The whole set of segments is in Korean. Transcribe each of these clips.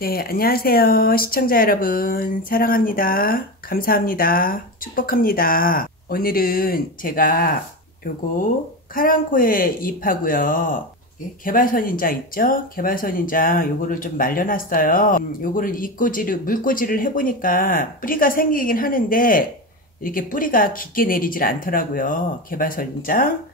네, 안녕하세요. 시청자 여러분. 사랑합니다. 감사합니다. 축복합니다. 오늘은 제가 요거 카랑코에 잎하고요. 예, 개발선인장 있죠? 개발선인장 요거를 좀 말려놨어요. 음, 요거를 잎꽂이를, 물꽂이를 해보니까 뿌리가 생기긴 하는데 이렇게 뿌리가 깊게 내리질 않더라고요. 개발선인장.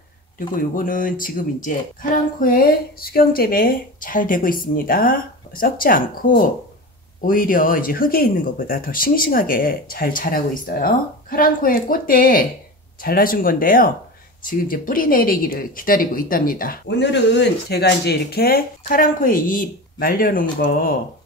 그리고 요거는 지금 이제 카랑코에 수경잼에 잘 되고 있습니다. 썩지 않고 오히려 이제 흙에 있는 것보다 더 싱싱하게 잘 자라고 있어요. 카랑코의 꽃대 잘라준 건데요. 지금 이제 뿌리 내리기를 기다리고 있답니다. 오늘은 제가 이제 이렇게 카랑코의 잎 말려놓은 거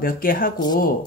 몇개 어, 하고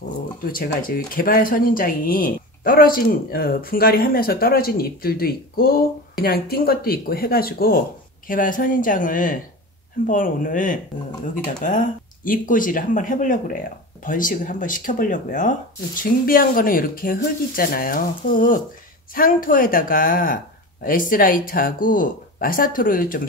어, 또 제가 이제 개발 선인장이 떨어진 어, 분갈이 하면서 떨어진 잎들도 있고 그냥 띈 것도 있고 해가지고 개발 선인장을 한번 오늘 어, 여기다가 잎꽂이를 한번 해보려고 그래요. 번식을 한번 시켜보려고요. 준비한 거는 이렇게 흙 있잖아요. 흙 상토에다가 에스라이트하고 마사토를 좀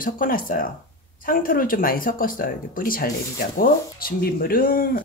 섞어놨어요. 상토를 좀 많이 섞었어요. 뿌리 잘 내리라고. 준비물은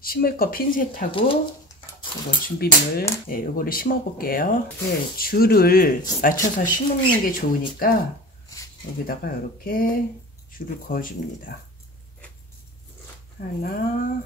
심을 거 핀셋하고 이거 준비물 네, 요거를 심어 볼게요. 네, 줄을 맞춰서 심는 게 좋으니까 여기다가 이렇게 줄을 그어줍니다. 하나,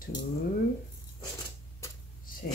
둘, 셋.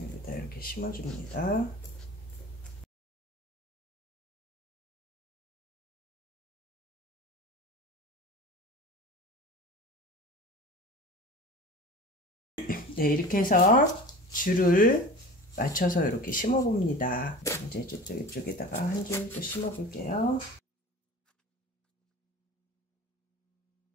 여기다 이렇게 심어줍니다. 네, 이렇게 해서 줄을 맞춰서 이렇게 심어 봅니다. 이제 저쪽 이쪽에다가 한 줄 또 심어 볼게요.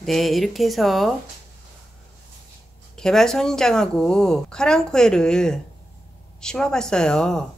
네, 이렇게 해서 개발 선인장하고 카랑코에를 심어봤어요.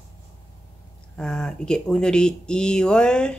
아, 이게 오늘이 2월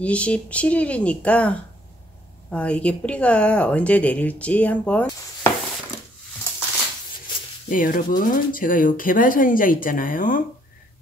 27일이니까 아, 이게 뿌리가 언제 내릴지 한번. 네 여러분 제가 요 개발 선인장 있잖아요.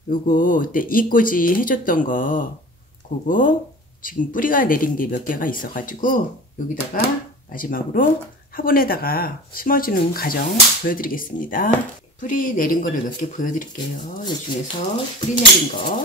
요거 그때 이꼬지 해줬던 거. 그거 지금 뿌리가 내린 게 몇 개가 있어 가지고 여기다가 마지막으로 화분에다가 심어주는 과정 보여드리겠습니다. 뿌리 내린 거를 몇 개 보여드릴게요. 이 중에서 뿌리 내린 거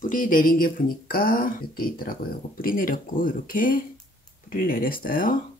뿌리 내린 게 보니까 몇 개 있더라고요. 이거 뿌리 내렸고 이렇게 뿌리를 내렸어요.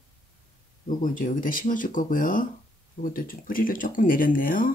요거 이제 여기다 심어줄 거고요. 요것도 좀 뿌리를 조금 내렸네요.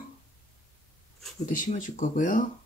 이것도 심어줄 거고요.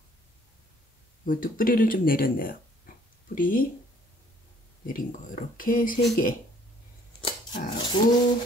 이것도 뿌리를 좀 내렸네요. 뿌리 내린 거 이렇게 세 개. 하고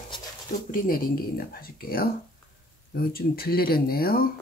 또 뿌리 내린 게 있나 봐줄게요. 여기 좀덜 내렸네요.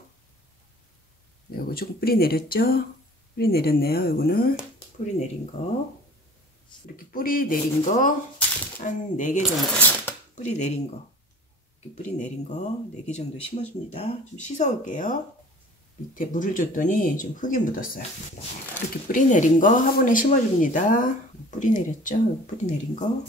요거 조금 뿌리 내렸죠? 뿌리 내렸네요. 요거는 뿌리 내린 거. 이렇게 뿌리 내린 거 한 4개 정도 뿌리 내린 거 이렇게 뿌리 내린 거 4개 정도 심어줍니다. 좀 씻어 올게요. 밑에 물을 줬더니 좀 흙이 묻었어요. 이렇게 뿌리 내린 거 화분에 심어줍니다. 뿌리 내렸죠? 뿌리 내린 거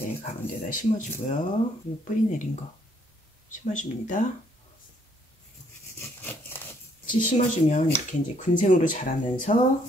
제 가운데다 심어주고요. 뿌리 내린 거 심어줍니다. 심어주면 이렇게 이제 군생으로 자라면서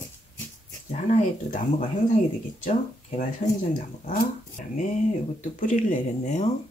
이제 하나의 또 나무가 형성이 되겠죠. 개발 선인장 나무가. 그 다음에 이것도 뿌리를 내렸네요.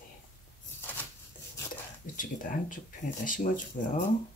네. 이쪽에다 한쪽 편에다 심어주고요.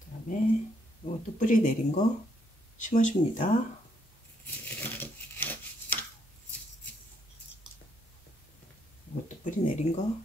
그 다음에 이것도 뿌리 내린 거 심어줍니다. 뿌리 내린 거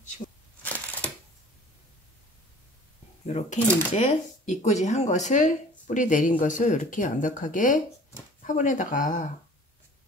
이렇게 이제 잎꽂이 한 것을 뿌리 내린 것을 이렇게 완벽하게 화분에다가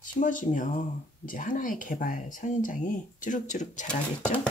심어주면 이제 하나의 개발 선인장이 쭈룩쭈룩 자라겠죠?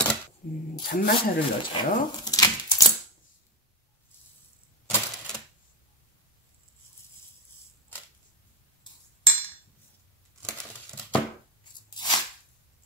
음, 잔마사를 넣어줘요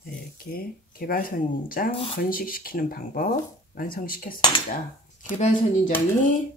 네, 이렇게 개발선인장 건식시키는 방법 완성시켰습니다. 개발선인장이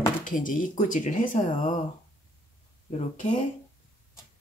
이렇게 이제 입고지를 해서요. 이렇게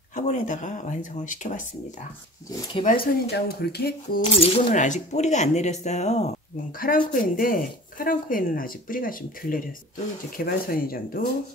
화분에다가 완성을 시켜봤습니다. 이제 개발선인장은 그렇게 했고 이거는 아직 뿌리가 안 내렸어요. 이건 카랑코에인데 카랑코에는 아직 뿌리가 좀 덜 내렸어요. 또 이제 개발선인장도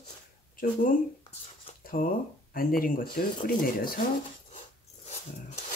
조금 더 안 내린 것들 뿌리 내려서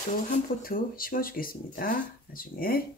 어, 또한 포트 심어주겠습니다. 나중에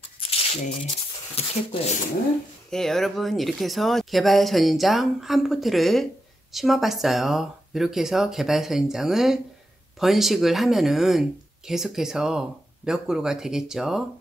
네 이렇게 했고요 여기는 네 여러분 이렇게 해서 개발 선인장 한 포트를 심어봤어요. 이렇게 해서 개발 선인장을 번식을 하면은 계속해서 몇 그루가 되겠죠.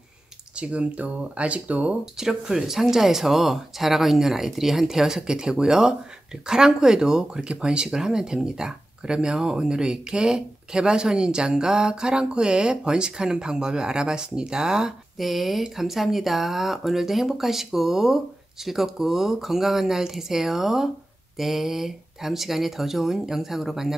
지금 또 아직도 스티로풀 상자에서 자라고 있는 아이들이 한 대여섯 개 되고요. 그리고 카랑코에도 그렇게 번식을 하면 됩니다. 그러면 오늘은 이렇게 개발선인장과 카랑코에 번식하는 방법을 알아봤습니다. 네, 감사합니다. 오늘도 행복하시고 즐겁고 건강한 날 되세요. 네, 다음 시간에 더 좋은 영상으로 만나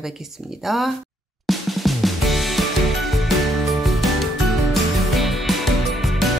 뵙겠습니다.